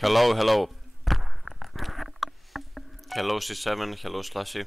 Hello, hello. Hello C7, hello Slashy.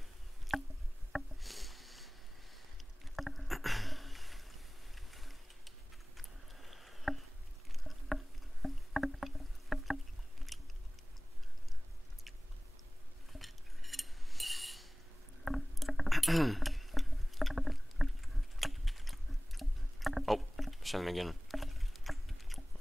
oh, send me again.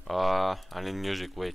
Uh, I need music, wait.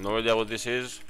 No idea what this is.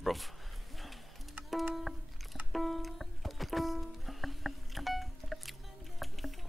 Bro.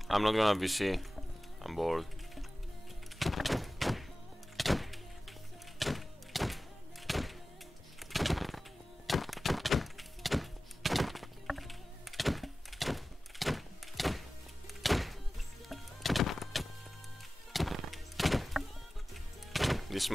I'm not gonna VC. I'm bored.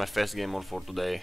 My first game on for today.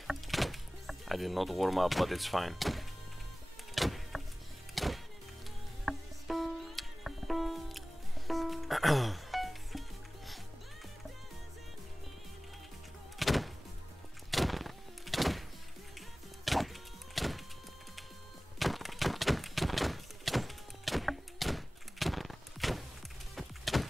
I did not warm up, but it's fine.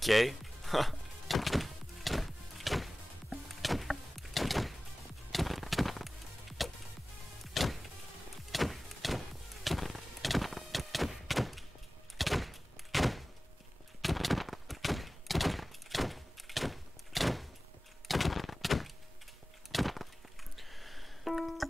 K?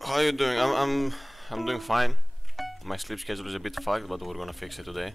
How are you doing? I'm I'm I'm doing fine. My sleep schedule is a bit fucked, but we're gonna fix it today.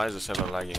Why is the server lagging?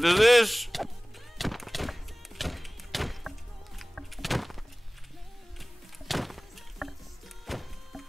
What is this?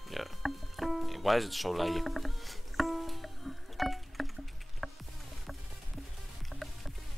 Yeah. Why is it so laggy?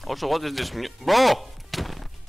Also, what is this Bro!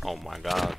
Oh my god.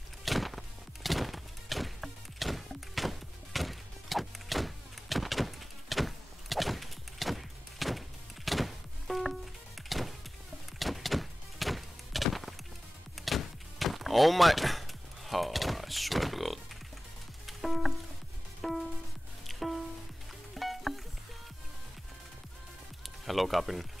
Hello, Captain.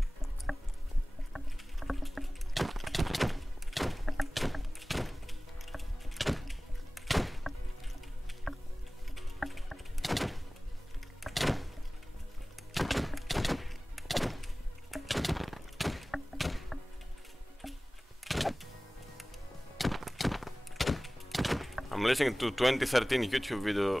listening to 2013 YouTube video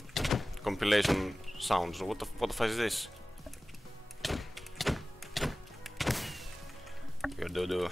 compilation sounds. What the, what the fuck is this? Your dodo.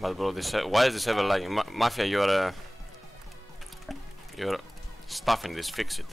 But bro, this why is this ever lagging? Ma Mafia, you're uh, you're stuffing this. Fix it.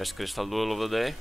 First crystal duel of the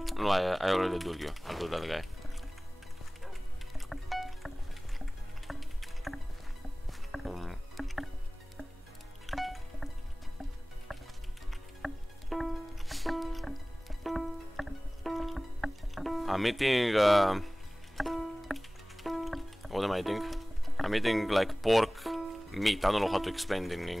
It in.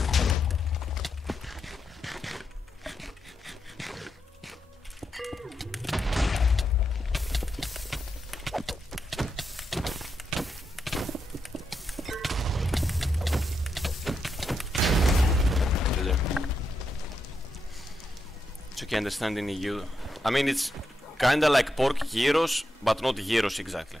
It's okay understanding EU. I mean, it's kinda like pork gyros, but not gyros exactly.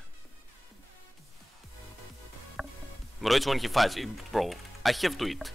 Bro, it's when he fights. It, bro, I have to eat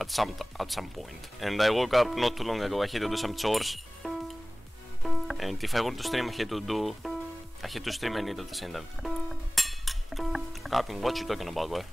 at some at some point. And I woke up not too long ago. I had to do some chores. And if I want to stream, I had to do. I had to stream and eat at the same time. Capping, what you talking about, boy?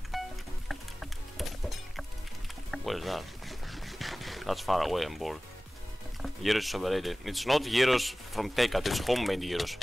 Where is that? That's far away, I'm bored. Gyros is overrated. It's not gyros from Tekat, it's homemade gyros.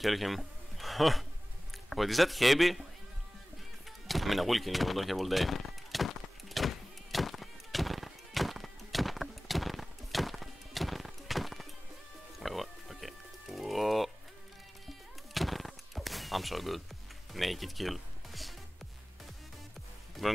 Kill him. Wait, is that heavy? I mean, I will kill him, I don't have all day.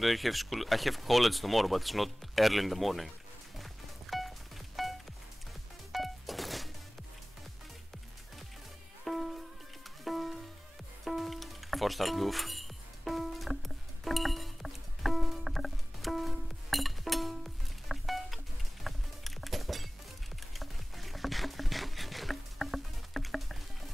Do you have school? I have college tomorrow, but it's not early in the morning.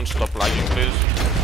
Yon stop lagging, please?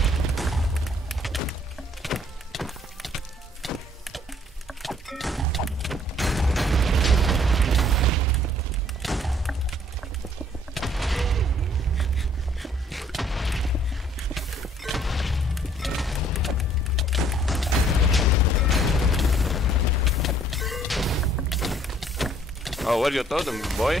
Where's your totem, boy?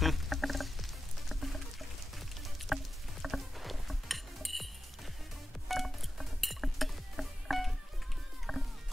Hmm.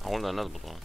I want another button.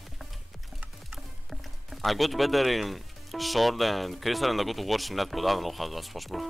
I got better in sword and crystal and I got worse in that, but I don't know how that's possible.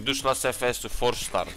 You do slash FS to force start.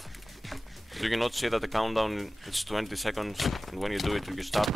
Do you not see that the countdown is 20 seconds and when you do it you start?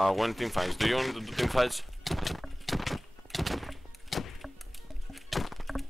Uh, when team fights. Do you want to do team fights?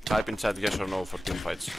Type in chat yes or no for team fights.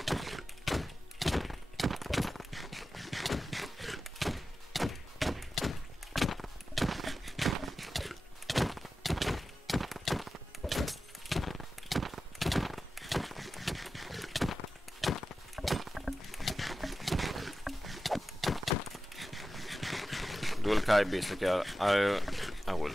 Kai Beast, okay, oh, I, I will.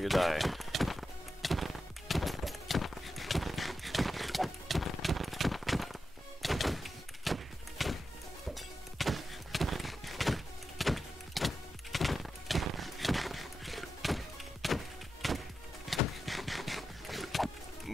You die.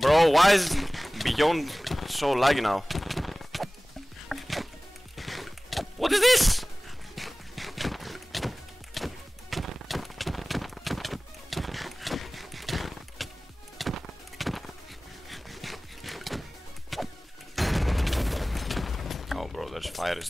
Bro, why is Beyond so laggy now?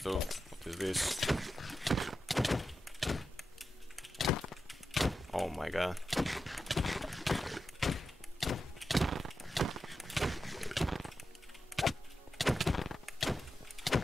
Too. What is this? Oh my god.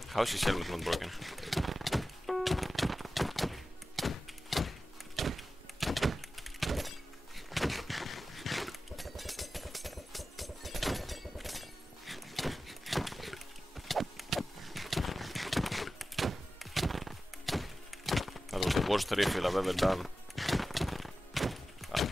How is his helmet not broken? Worst refill I've ever done. Ah,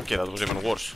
Okay, that was even worse.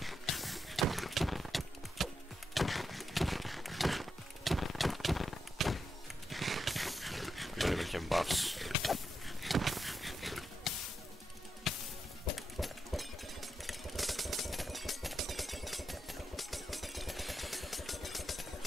Don't even have buffs.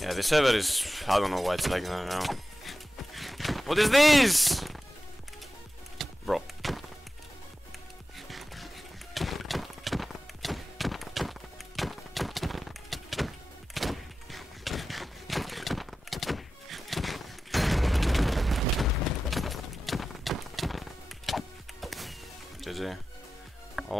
Yeah, the server is... I don't know why it's like that now. What is this?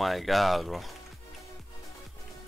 My god, bro.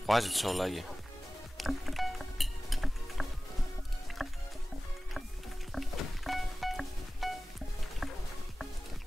Why is it so laggy?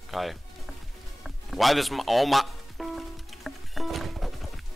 Okay. Why this m- oh my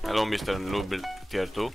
Hello Mr. Noob tier 2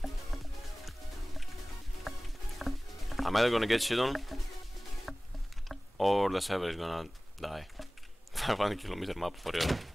I'm either gonna get shit on or the server is gonna die 500 kilometer map for real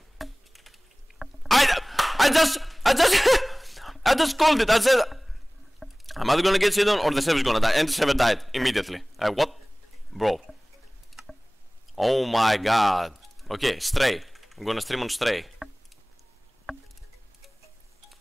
I just I just I just called it I said I'm either gonna get shit or the server's gonna die and the server died immediately Like what? Bro Oh my god Okay, Stray. I'm gonna stream on Stray.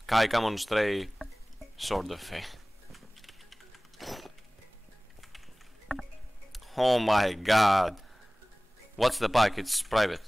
Kai, come on Stray. Sort of, eh. Oh my god. What's the pack? It's private.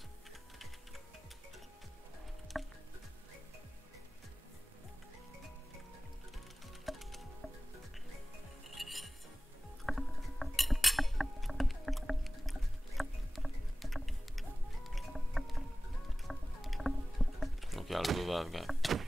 Okay, I'll do that guy.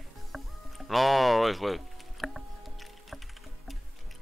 No, no, no, wait, wait.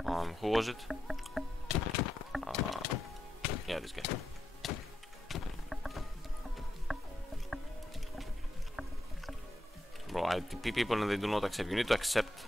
Um, who was it? Uh, yeah, this guy. Bro, I TP people and they do not accept. You need to accept.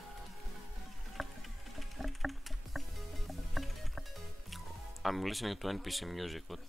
I'm listening to NPC music, but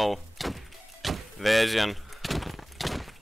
no. The Asian.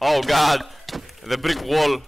Oh god! The brick wall!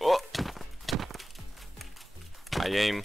Oh! I aim.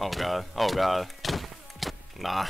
Oh god, oh god. Nah.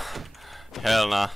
Hell nah.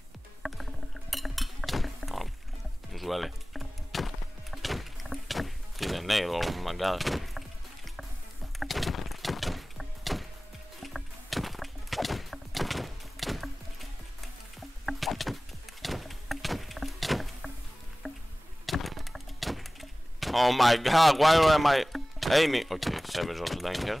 My god, why am I aiming? Okay, Savage also dying here.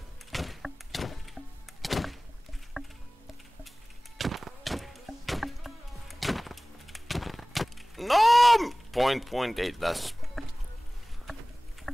No! Point, point eight, that's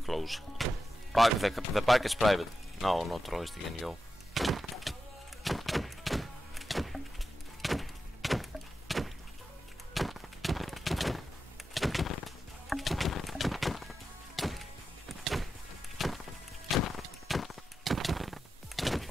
close. Park, the, the pack is private. No, not Royce again, yo.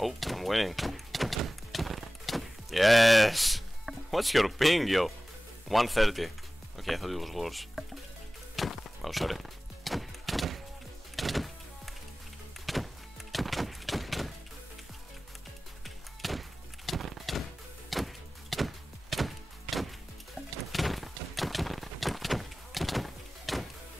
Oh, I'm winning. Yes! What's your ping, yo? 130. Okay, I thought it was worse. Oh, sorry.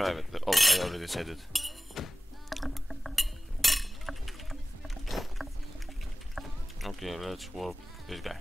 Private. Oh, I already said it. Okay, let's work this guy.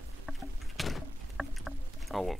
Oh, well.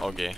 Okay.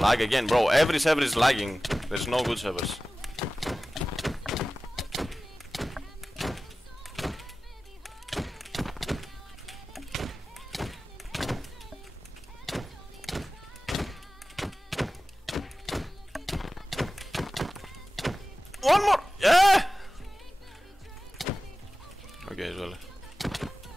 Lag again, bro. Every server is lagging. There's no good servers.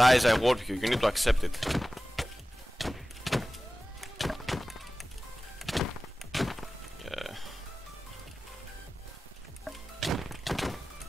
Rise, I warp you. You need to accept it. Yeah.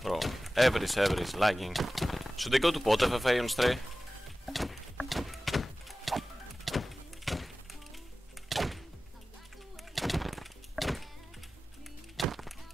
Bro, server is lagging. Should they go to pot FFA on Stray?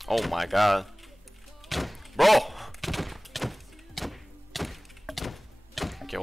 Oh my god.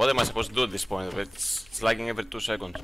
What am I supposed to do at this point? It's, it's lagging every two seconds.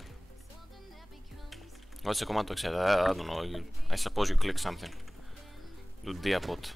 What's the command to accept? I, I don't know. You, I suppose you click something. Do diapot.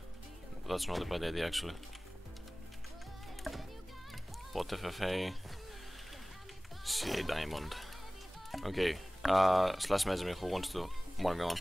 That's not a bad idea actually. Pot FFA. CA Diamond. Okay. Uh, slash message me who wants to mark me on.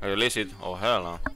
Release it? Oh hell no.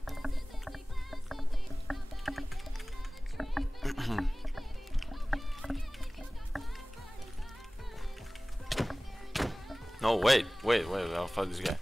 Wait, wait, wait, I'll fight this guy.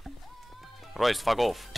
Royce, fuck off.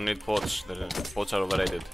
Don't need pots, the pots are overrated.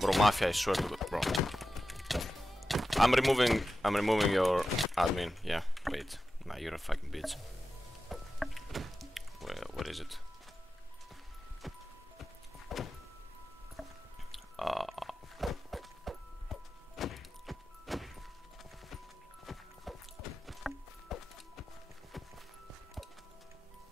Bro, Mafia, I swear to God, bro. I'm removing, I'm removing your admin, yeah,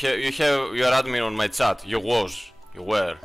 have you have your admin on my chat. You was, you were,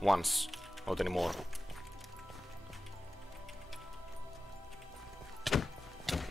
once, not anymore.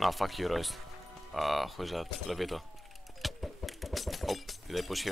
Nah, fuck you, Royce. Uh, who's that? Levito. Oh, did I push?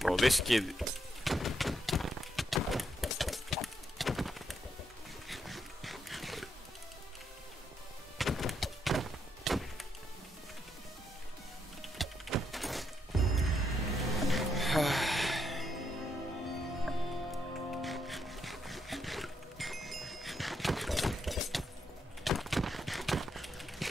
Bro, this kid.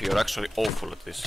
You're actually awful at this.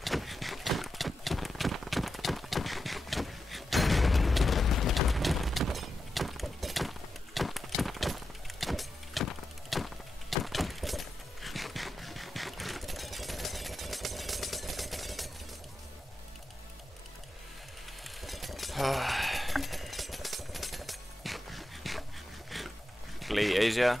Asia.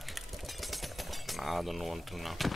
Nah, I don't want to now.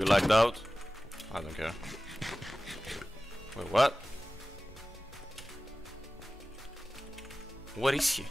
You lagged out? I don't care. Wait, what? What is he?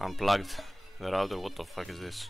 Unplugged the router, what the fuck is this?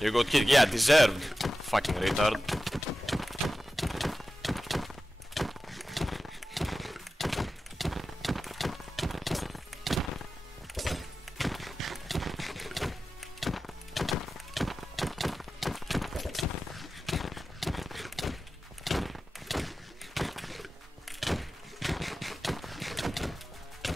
You got killed, yeah, deserved. Fucking retard.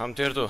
I'm tier 2.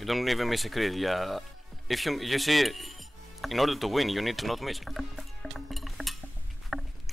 you don't even miss a crit, yeah. If you you see, in order to win, you need to not miss.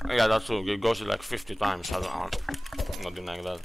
Yeah, that's true. It goes like 50 times. I don't, I'm not denying that.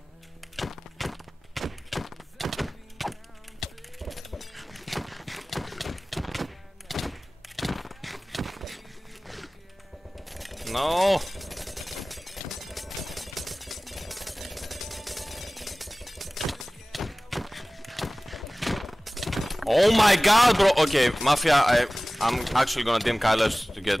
Oh my god, bro. Okay, Mafia, I, I'm actually gonna dim Kailash to get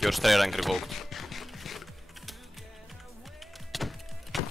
your stray rank revoked.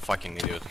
Fucking idiot.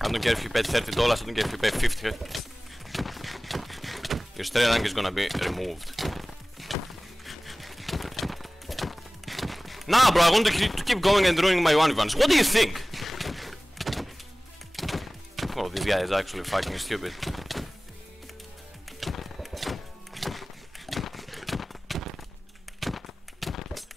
I don't care if you paid $30, I don't care if you pay 50 Your stray rank is gonna be removed. Nah bro, I want to keep going and ruining my one ones. What do you think? This guy is actually fucking stupid.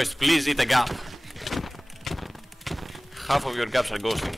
Royce, please eat a gap. Half of your gaps are ghosting.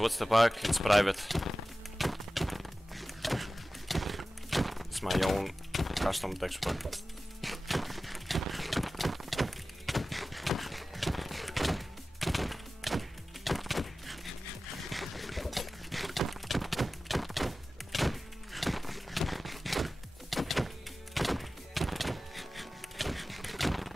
What's the pack? It's private. It's my own custom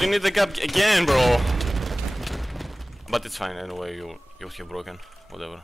You need the gap again, bro. But it's fine anyway. You you have broken. Whatever.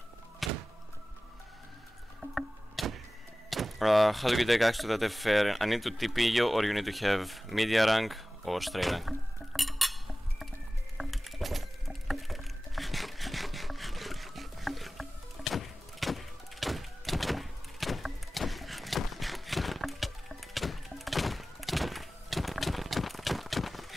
Uh, how do you take to that fair? I need to TP you, or you need to have media rank or stray rank.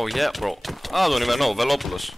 Oh yeah, bro. I don't even know. Velopoulos.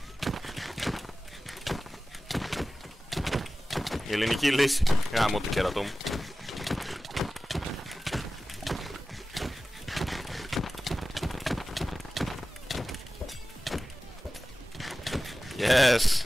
Η ελληνική λύση. Γάμο το κέρατό μου. Yes.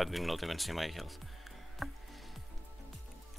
I did not even see my health.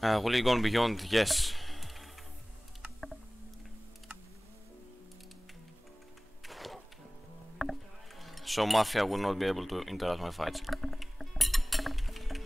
Uh, will you go beyond? Yes. So Mafia will not be able to interrupt my fights.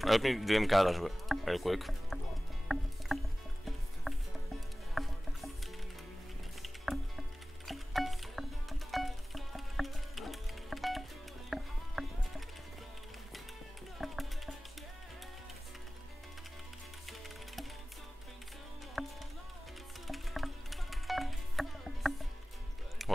Let me DM Karas real quick.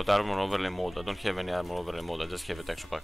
What armor overlay mode? I don't have any armor overlay mode, I just have a texture pack.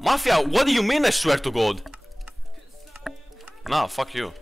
Mafia, what do you mean I swear to god? Nah, fuck you.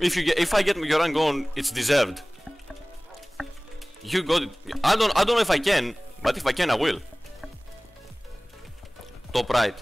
If you get if I get your rank on, it's deserved. You got it. I don't I don't know if I can, but if I can I will. Top right.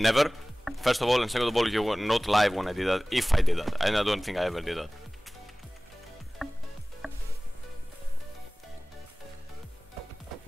Never. First of all, and second of all, you were not live when I did that. If I did that, and I don't think I ever did that.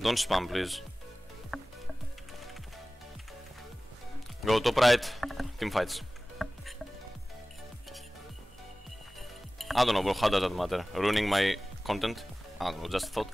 Don't spam, please. Go top right. Team fights. I don't know, bro. How does that matter? Ruining my content? I don't know. Just thought.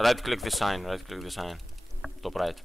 Right click the sign, right click the sign. Top right.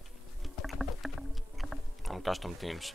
On custom teams.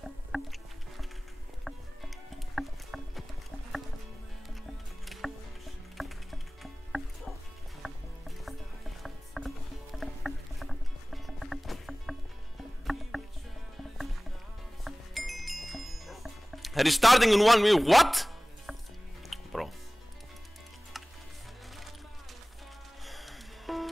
Restarting in one minute. What?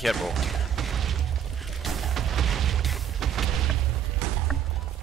Bro.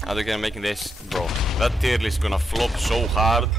How they gonna this, bro? That tier is gonna flop so hard.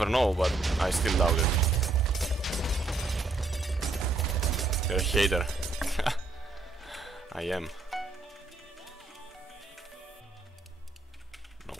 never know, but I still doubt it. You're a hater. I am. No.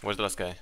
Where's the last guy?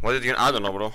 What did you- I don't know, bro.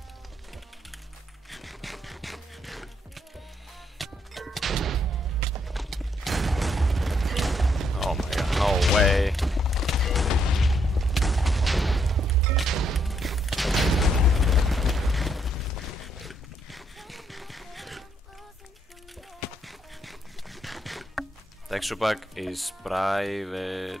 Pack is private.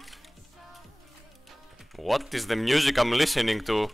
What is the music I'm listening to?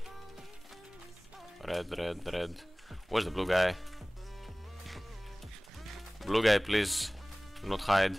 Red, red, red. Where's the blue guy? Blue guy, please. Do not hide.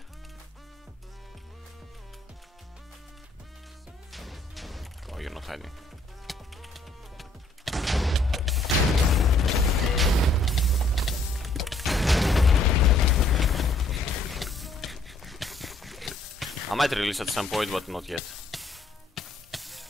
Might release at some point, but not yet.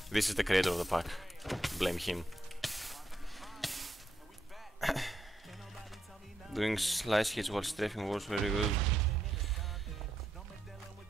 This is the creator of the pack. Blame him. Doing slice hits while strafing was very good.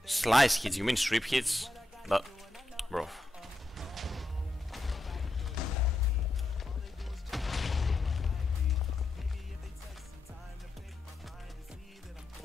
Slice hits? You mean strip hits? That... Bro.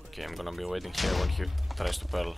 Okay, I'm gonna be waiting here when he tries to pearl.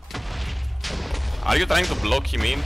Are you trying to block him in?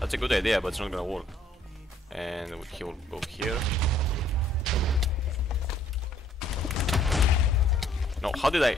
That's a good idea, but it's not gonna work. And he will go here. No, how did I?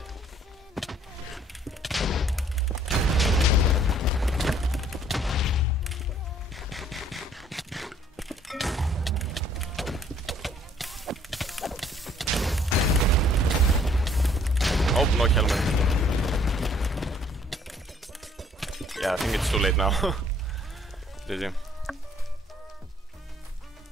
Now. GG.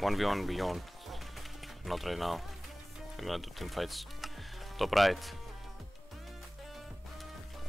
1v1 beyond. Not right now. We're gonna do team fights. Top right.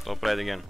Top right again.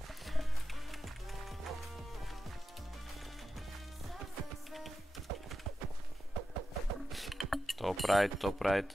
Top right, top right.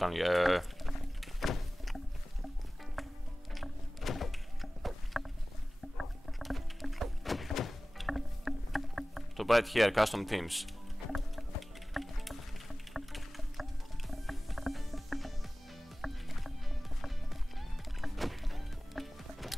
Balkan, yeah. Top right here, custom teams.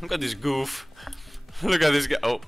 Look at this goof. Look at this guy. Oh,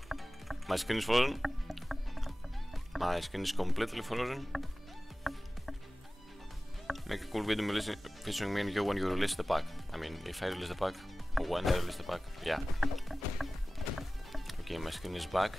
my screen is frozen. My screen is completely frozen. Make a cool video featuring me and you when you release the pack. I mean, if I release the pack, or when I release the pack. Yeah. Okay, my screen is back.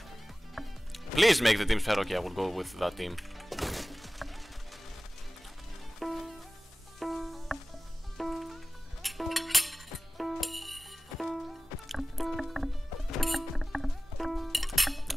Please make the team fair. Okay, I will go with that team.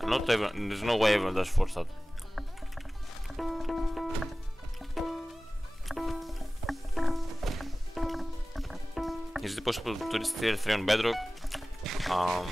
Not even. There's no way everyone does force that. Possible to tier 3 on Bedrock? Um,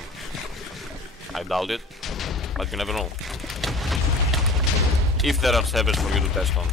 I doubt it, but you never know. If there are servers for you to test on.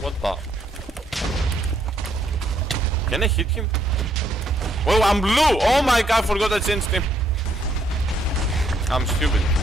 What the? Can I hit him? Whoa, I'm blue! Oh my god, I forgot I changed him. I'm stupid.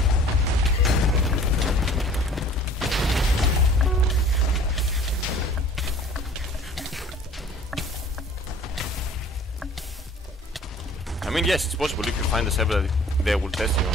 Yes, it's possible if you find a server they will test you.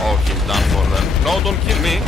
Oh, he's done for them. No, don't kill me.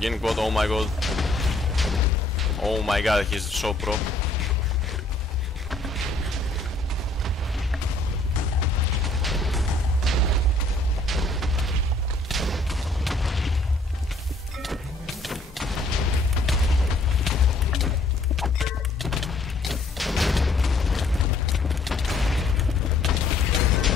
Getting god, oh my god. Oh my god, he's so pro.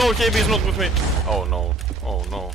No, KB is not with me. Oh no. Oh no.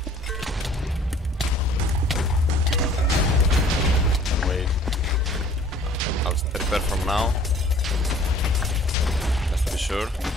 Wait. I'll repair from now. Just to be sure.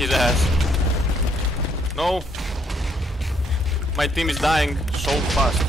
His ass. No! My team is dying so fast.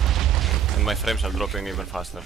And my frames are dropping even faster.